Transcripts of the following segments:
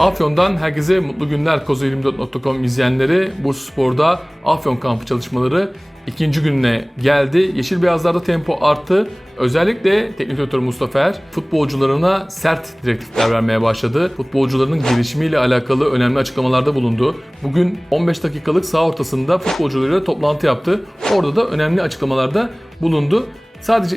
Afyon'dan herkese mutlu günler Koza24.com izleyenleri. Bursaspor'da Afyon kampı çalışmaları ikinci gününe geldi. Yeşil beyazlarda tempo arttı. Özellikle teknik direktör Mustafa Er futbolcularına sert direktifler vermeye başladı. Futbolcuların gelişimiyle alakalı önemli açıklamalarda bulundu. Bugün 15 dakikalık sağ ortasında futbolcularıyla toplantı yaptı. Orada da önemli açıklamalarda bulundu. Sadece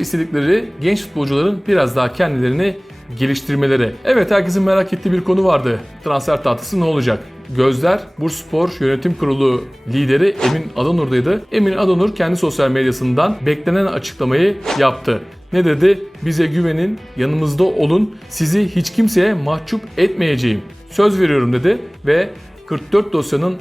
istedikleri genç futbolcuların biraz daha kendilerini geliştirmeleri. Evet herkesin merak ettiği bir konu vardı. Transfer tahtası ne olacak? Gözler Bursaspor Yönetim Kurulu lideri Emin Adanur'daydı. Emin Adanur kendi sosyal medyasından beklenen açıklamayı yaptı. Ne dedi? Bize güvenin, yanımızda olun, sizi hiç kimseye mahcup etmeyeceğim. Söz veriyorum dedi ve 44 dosyanın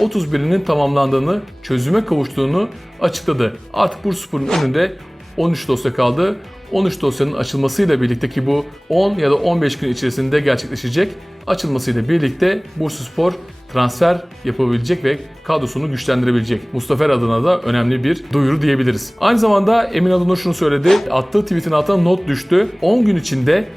31'inin tamamlandığını, çözüme kavuştuğunu açıkladı. Artık Bursaspor'un önünde 13 dosya kaldı. 13 dosyanın açılmasıyla birlikte ki bu 10 ya da 15 gün içerisinde gerçekleşecek. Açılmasıyla birlikte Bursaspor transfer yapabilecek ve kadrosunu güçlendirebilecek. Mustafa Er adına da önemli bir duyuru diyebiliriz. Aynı zamanda Emin Adınur şunu söyledi. Attığı tweetin altına not düştü. 10 gün içinde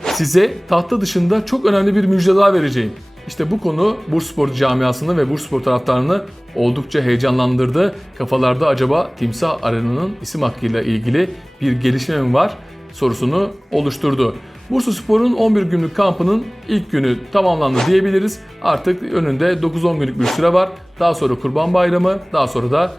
size tahta dışında çok önemli bir müjde daha vereceğim. İşte bu konu Bursaspor camiasını ve Bursaspor taraftarını oldukça heyecanlandırdı. Kafalarda acaba Timsah Arena'nın isim hakkıyla ilgili bir gelişme mi var sorusunu oluşturdu. Bursaspor'un 11 günlük kampının ilk günü tamamlandı diyebiliriz. Artık önünde 9-10 günlük bir süre var. Daha sonra Kurban Bayramı, daha sonra da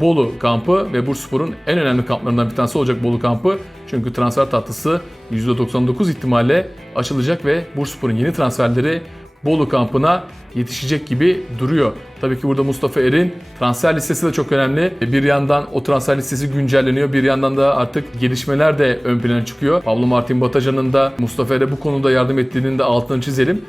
Bolu kampı ve Bursaspor'un en önemli kamplarından bir tanesi olacak Bolu kampı. Çünkü transfer tatlısı %99 ihtimalle açılacak ve Bursaspor'un yeni transferleri Bolu kampına yetişecek gibi duruyor. Tabii ki burada Mustafa Er'in transfer listesi de çok önemli. Bir yandan o transfer listesi güncelleniyor. Bir yandan da artık gelişmeler de ön plana çıkıyor. Pablo Martin Batajan'ın da Mustafa Er'e bu konuda yardım ettiğinin de altını çizelim.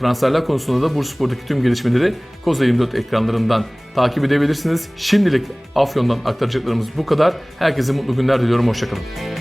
Transferler konusunda da Bursaspor'daki tüm gelişmeleri Koza 24 ekranlarından takip edebilirsiniz. Şimdilik Afyon'dan aktaracaklarımız bu kadar. Herkese mutlu günler diliyorum. Hoşçakalın.